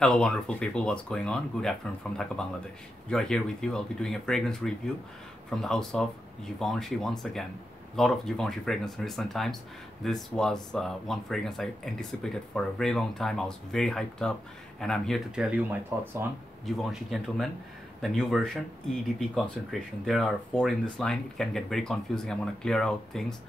Hello, wonderful people. What's going on? Good afternoon from Dhaka, Bangladesh. Joy here with you. I'll be doing a fragrance review from the house of Givenchy once again. A lot of Givenchy fragrance in recent times. This was uh, one fragrance I anticipated for a very long time. I was very hyped up, and I'm here to tell you my thoughts on Givenchy Gentleman, the new version, EDP concentration. There are four in this line. It can get very confusing. I'm going to clear out things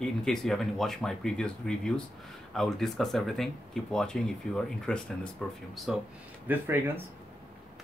in case you haven't watched my previous reviews. I will discuss everything. Keep watching if you are interested in this perfume. So this fragrance,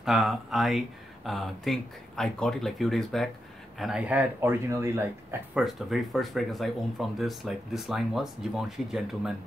uh, I uh, think I got it like few days back and I had originally like at first the very first fragrance I owned from this like this line was Givenchy Gentleman.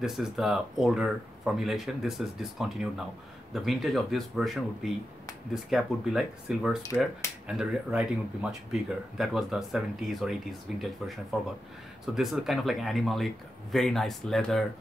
This is the older formulation. This is discontinued now. The vintage of this version would be this cap would be like silver square and the writing would be much bigger. That was the 70s or 80s vintage version i forgot. So this is kind of like animalic very nice leather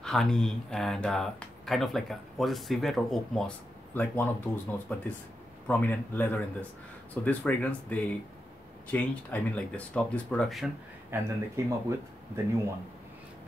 honey and uh, kind of like a was it civet or oak moss? Like one of those notes but this prominent leather in this. So this fragrance they changed i mean like they stopped this production and then they came up with the new one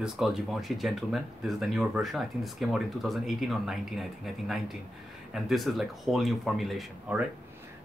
this is called Givenchy Gentleman. This is the newer version. I think this came out in 2018 or 19. I think I think 19 and this is like a whole new formulation all right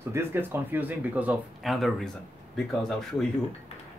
so this gets confusing because of another reason because i'll show you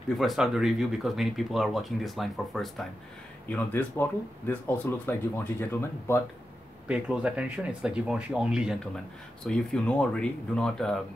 before i start the review because many people are watching this line for first time you know this bottle this also looks like givenchy gentleman but pay close attention it's like givenchy only gentleman so if you know already do not um,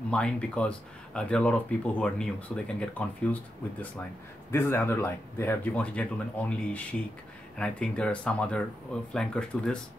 mind because uh, there are a lot of people who are new so they can get confused with this line this is another line they have givenchy gentleman only chic and i think there are some other uh, flankers to this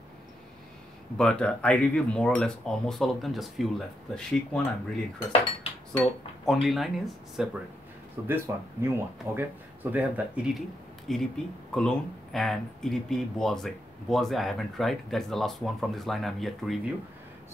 but uh, I reviewed more or less almost all of them, just few left. The chic one, I'm really interested. So only line is separate. So this one, new one, okay? So they have the EDT, EDP, Cologne, and EDP Boisée. Boisée I haven't tried. That's the last one from this line I'm yet to review.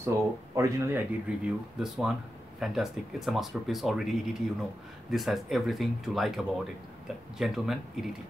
So originally I did review this one. Fantastic. It's a masterpiece already. EDT, you know. This has everything to like about it. The Gentleman EDT.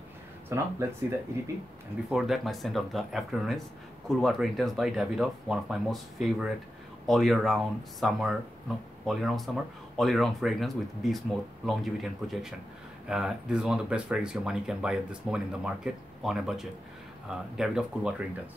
So now let's see the EDP. And before that, my scent of the afternoon is Cool Water Intense by Davidoff, one of my most favorite all year round summer, no, all year round summer, all year round fragrance with beast mode, longevity and projection. Uh, this is one of the best fragrances your money can buy at this moment in the market on a budget. Uh, Davidoff Cool Water Intense.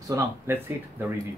So now let's hit the review.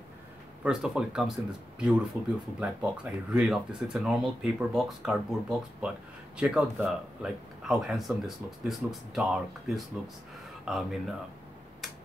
First of all, it comes in this beautiful, beautiful black box. I really love this. It's a normal paper box, cardboard box, but check out the like how handsome this looks. This looks dark. This looks, I mean, uh,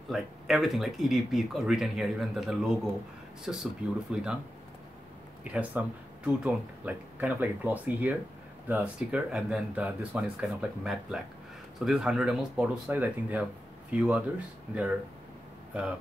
like everything like EDP written here even the, the logo it's just so beautifully done it has some two-tone like kind of like a glossy here the sticker and then the, this one is kind of like matte black so this 100 ml bottle size I think they have few others their uh,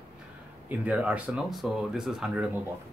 in their arsenal so this is 100 ml bottle.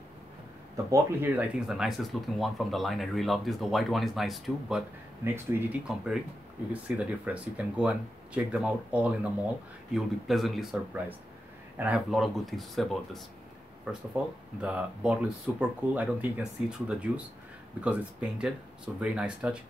The bottle here I think is the nicest looking one from the line. I really love this. The white one is nice too but next to EDT comparing you can see the difference. You can go and check them out all in the mall. You will be pleasantly surprised. And I have a lot of good things to say about this. First of all the bottle is super cool. I don't think you can see through the juice because it's painted so very nice touch.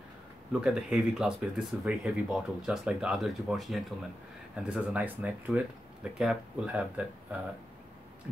Look at the heavy glass base. This is a very heavy bottle just like the other Givenchy Gentleman and this has a nice neck to it. The cap will have that uh,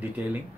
detailing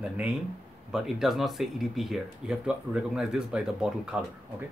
the name but it does not say EDP here. You have to recognize this by the bottle color okay?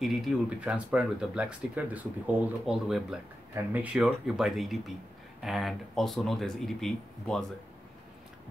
EDT will be transparent with the black sticker. This will be all the, all the way black. And make sure you buy the EDP and also know there's EDP Boisée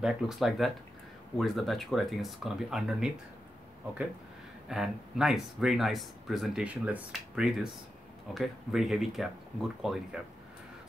back looks like that. Where is the batch code? I think it's gonna be underneath okay? And nice very nice presentation. Let's spray this okay? Very heavy cap good quality cap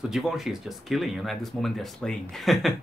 so Givenchy is just killing you know at this moment they're slaying.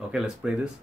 Okay let's spray this.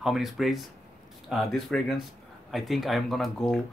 How many sprays? Uh, this fragrance I think I am gonna go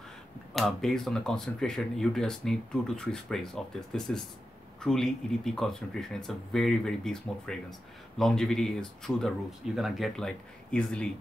uh, based on the concentration you just need two to three sprays of this. This is truly EDP concentration. It's a very very beast mode fragrance. Longevity is through the roofs you're gonna get like easily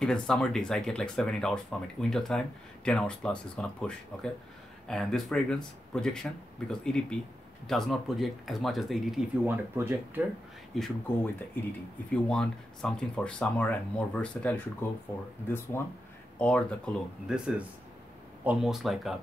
even summer days I get like seven eight hours from it. Winter time 10 hours plus is gonna push okay? And this fragrance projection because EDP does not project as much as the EDT if you want a projector you should go with the EDT if you want something for summer and more versatile you should go for this one or the cologne. This is almost like a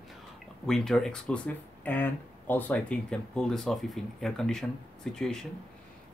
winter exclusive. And also I think you can pull this off if in air conditioned situation.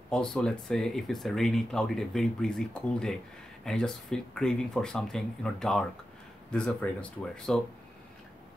Also let's say if it's a rainy cloudy day very breezy cool day and you just feel craving for something you know dark this is a fragrance to wear. So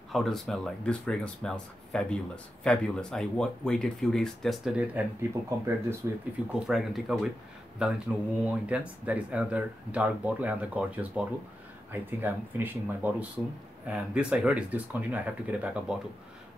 how does it smell like? This fragrance smells fabulous fabulous. I wa- waited few days tested it and people compared this with if you go fragrantica with valentino uomo intense that is another dark bottle and the gorgeous bottle. I think i'm finishing my bottle soon. And this i heard is discontinued. I have to get a backup bottle.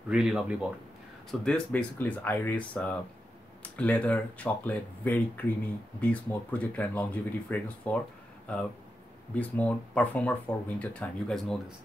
Really lovely bottle. So this basically is iris uh, leather chocolate very creamy beast mode projector and longevity fragrance for uh, beast mode perfumer for winter time. You guys know this.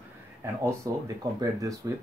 And also they compared this with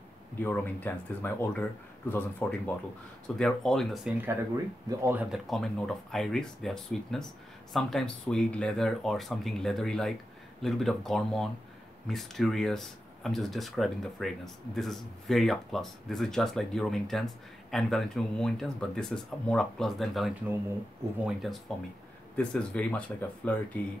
Dior Homme Intense. This is my older 2014 bottle. So they are all in the same category. They all have that common note of iris. They have sweetness, sometimes suede leather or something leathery like, a little bit of gourmand, mysterious. I'm just describing the fragrance. This is very up close. This is just like Dior Homme Intense and Valentino Uomo Intense, but this is more up close than Valentino Uomo Intense for me. This is very much like a flirty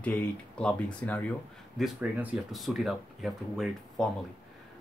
date clubbing scenario. This fragrance you have to suit it up. You have to wear it formally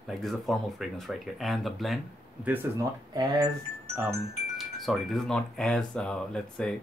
like this is a formal fragrance right here. And the blend this is not as um sorry this is not as uh, let's say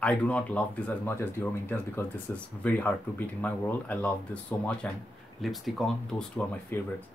I do not love this as much as Dior Intense because this is very hard to beat in my world. I love this so much. And lipstick on those two are my favorites.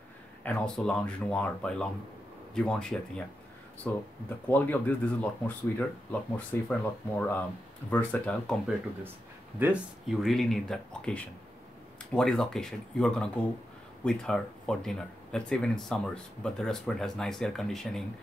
And also L'Ange Noir by Long Givenchy I think yeah. So the quality of this this is a lot more sweeter a lot more safer and a lot more um, versatile compared to this. This you really need that occasion. What is the occasion? You are gonna go with her for dinner. Let's say even in summers but the restaurant has nice air conditioning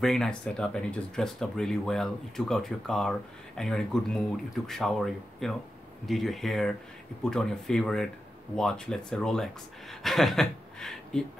very nice setup and you just dressed up really well. You took out your car and you're in a good mood. You took shower you you know did your hair you put on your favorite watch let's say rolex.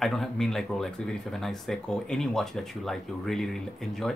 I don't have, mean like rolex even if you have a nice seiko any watch that you like you really really enjoy.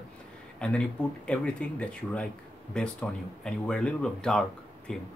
And then you put everything that you like based on you and you wear a little bit of dark theme.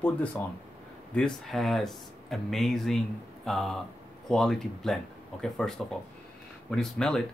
Put this on. This has amazing uh, quality blend okay first of all. When you smell it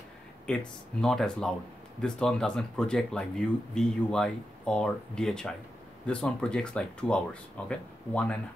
it's not as loud. This one doesn't project like VUI or DHI this one projects like two hours okay? One and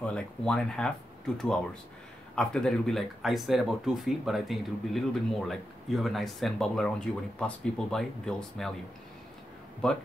or like one and a half to two hours. After that it'll be like I said about two feet but I think it'll be a little bit more. Like you have a nice scent bubble around you. When you pass people by they'll smell you. But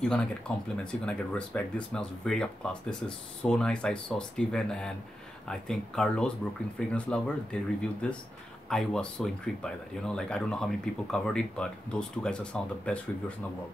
you're gonna get compliments. You're gonna get respect. This smells very up class. This is so nice. I saw Steven and I think Carlos, Brooklyn Fragrance Lover, they reviewed this. I was so intrigued by that. You know, like I don't know how many people covered it, but those two guys are some of the best reviewers in the world.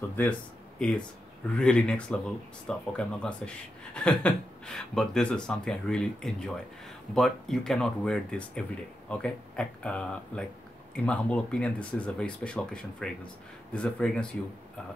So this is really next level stuff. Okay, I'm not gonna say shh, but this is something I really enjoy. But you cannot wear this every day. Okay, uh, like in my humble opinion, this is a very special occasion fragrance. This is a fragrance you uh,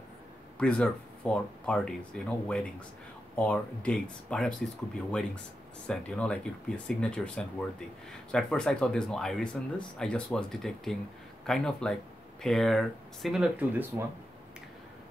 preserve for parties, you know, weddings or dates. Perhaps this could be a weddings scent you know like it would be a signature scent worthy. So at first i thought there's no iris in this. I just was detecting kind of like pear similar to this one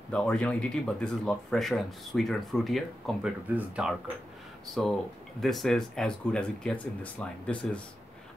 the original EDT but this is a lot fresher and sweeter and fruitier compared to this is darker. So this is as good as it gets in this line. This is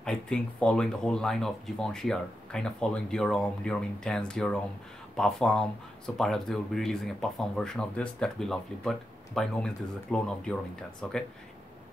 I think following the whole line of Givenchy are kind of following Dior Homme, Dior Homme Intense, Dior Homme Parfum. So perhaps they will be releasing a Parfum version of this. That would be lovely. But by no means this is a clone of Dior Homme Intense okay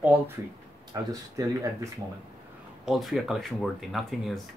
all three. I'll just tell you at this moment all three are collection worthy. Nothing is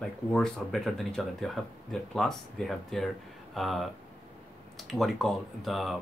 like worse or better than each other. They have their plus they have their uh, what you call the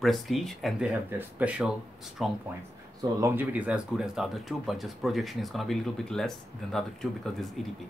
prestige and they have their special strong points. So longevity is as good as the other two but just projection is going to be a little bit less than the other two because this is edp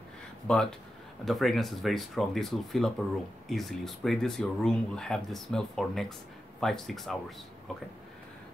but the fragrance is very strong. This will fill up a room easily. You spray this your room will have this smell for next five six hours okay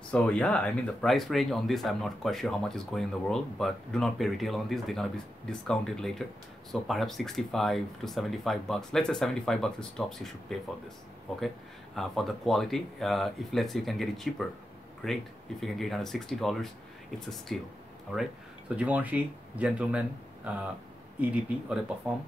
so yeah i mean the price range on this i'm not quite sure how much is going in the world but do not pay retail on this. They're going to be discounted later. So perhaps 65 to 75 bucks. Let's say 75 bucks is tops you should pay for this okay? Uh, for the quality uh, if let's say you can get it cheaper great. If you can get it under 60 dollars it's a steal all right? So Givenchy gentleman uh, EDP or a perform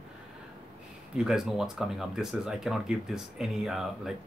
you guys know what's coming up. This is I cannot give this any uh, like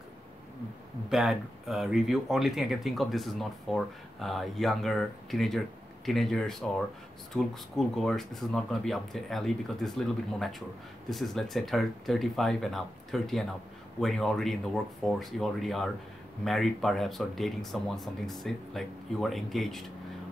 bad uh, review. Only thing i can think of this is not for uh, younger teenager teenagers or school school goers this is not going to be up the alley because this is a little bit more mature. This is let's say 35 and up 30 and up when you're already in the workforce you already are married perhaps or dating someone something like you are engaged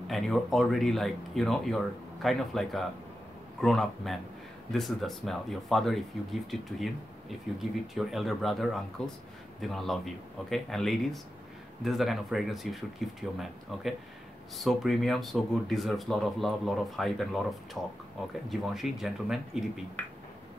and you're already like you know you're kind of like a grown-up man this is the smell. Your father if you gift it to him if you give it to your elder brother uncles they're gonna love you okay? And ladies this is the kind of fragrance you should give to your man okay? So premium so good deserves a lot of love lot of hype and a lot of talk okay? Givenchy gentlemen edp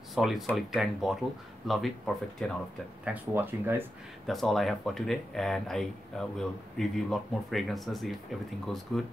solid solid tank bottle. Love it. Perfect 10 out of 10 thanks for watching guys. That's all i have for today and i uh, will review a lot more fragrances if everything goes good.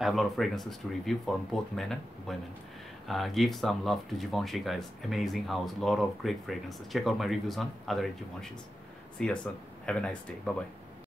I have a lot of fragrances to review for both men and women uh, give some love to Givenchy guys. Amazing house. Lot of great fragrances check out my reviews on other Givenchys. See you soon have a nice day. Bye bye